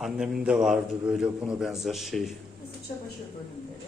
Annemin de vardı böyle buna benzer şey. Burası çamaşır bölümleri.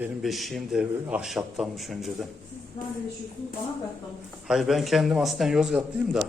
Benim beşiğim de ahşaptanmış önceden. Siz nerede yaşıyorsunuz? Bana bırakma. Hayır ben kendim aslen Yozgatlıyım da.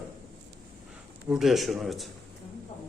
Burada yaşıyorum evet. Tamam.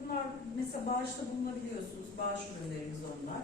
Bunlar mesela bağışta bulunabiliyorsunuz. Bağış ürünlerimiz onlar.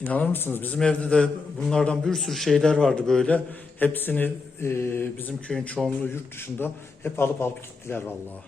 İnanır mısınız bizim evde de bunlardan bir sürü şeyler vardı böyle. Hepsini e, bizim köyün çoğunluğu yurt dışında hep alıp alıp gittiler vallahi.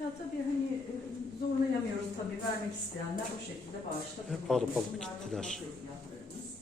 Ya tabii hani e, zorlayamıyoruz tabii vermek isteyenler o şekilde bağışta Hep alıp alıp gittiler. farklı fiyatlarımız.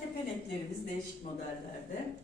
Kepeneklerimiz değişik modellerde.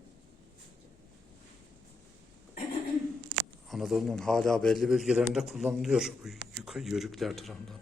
Anadolu'nun hala belli bölgelerinde kullanılıyor bu yuka- yörükler tarafından.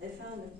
Efendim.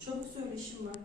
Çabuk söyle işim var.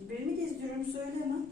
Biberimi gezdiriyorum söyle hemen.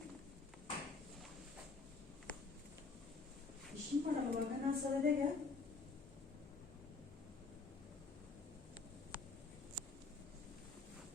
İşim var ama bak hemen sana de gel.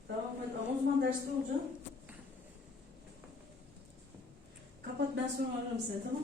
Tamam hadi ama o zaman derste olacağım. Kapat ben sonra ararım seni tamam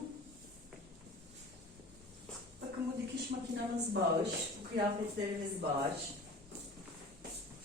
Bakın bu dikiş makinamız bağış, bu kıyafetlerimiz bağış.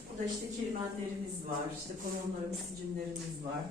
Burada işte kirmenlerimiz var, işte konumlarımız, sicimlerimiz var.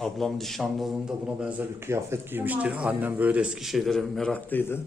Ablam nişanlılığında buna benzer bir kıyafet giymişti. Tamam. Annem böyle eski şeylere meraklıydı.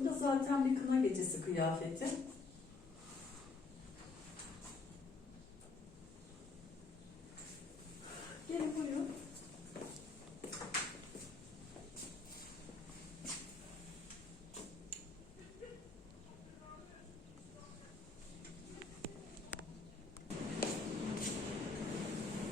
Bu da zaten bir kına gecesi kıyafeti. Gelin buyurun.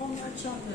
Onlar çanta